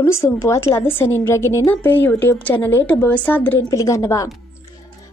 උණුසුම්පුවත් ලද සැනින් රැගෙනෙන අපේ YouTube චැනලේට ඔබව සාදරයෙන් පිළිගන්නවා.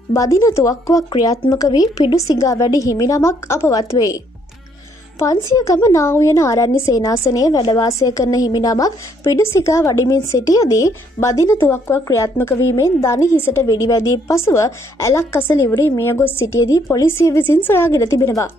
බදින තුවක්කුවක් ක්‍රියාත්මක වී පිඩු සිගා වැඩි හිමිනමක් අපවත් වෙයි. පන්සිය ගම නාවයන ආරණ්‍ය සේනාසනය වැඩවාසය කරන හිමිනමක් පිඩු සිගා වඩිමින් සිටියදී බදින තුවක්වක් ක්‍රියාත්මකවීමෙන් දනි හිසට වෙඩිවැදී පසුව ඇලක් අස ලිවරේ මිය ගොස් සිටියදී පොලිසිය විසින් සොයාගෙන තිබෙනවා.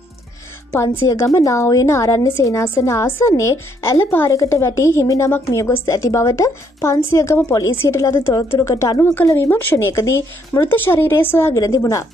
පන්සිය ගම නාවයන ආරණ්‍ය සේනාසන ආසන්නේ ඇල පාරකට වැටී හිමි නමක් මියගොස් ඇති බවට පන්සියගම පොලිසියට ලද තොරතුරකට අනුව කළ විමර්ශනයකදී මෘත ශරීරය සොයාගෙන තිබුණා.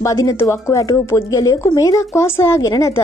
බදිනතුවක්කු ඇටූ පුද්ගලයකු මේ දක්වා සොයාගෙන නැත.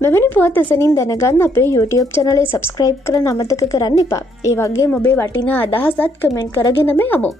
මෙවැනි පුවත් එසනින් දැනගන්න අපේ YouTube චනලේ සබස්ක්‍රයිබ් කර නමතක කරන්න එපා ඒ වගේ මොබේ වටිනා අදහසත් කමෙන්ට් කරගෙනම යමු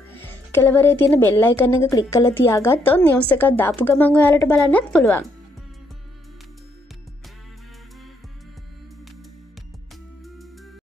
කෙලවරේ තියෙන බෙල්ලයි කන්න එක කලික් කල තියාගත් ඔන්න නිවස එකක් දාපු ගමන් ඔයාලට බලන්නත් පුළුවන්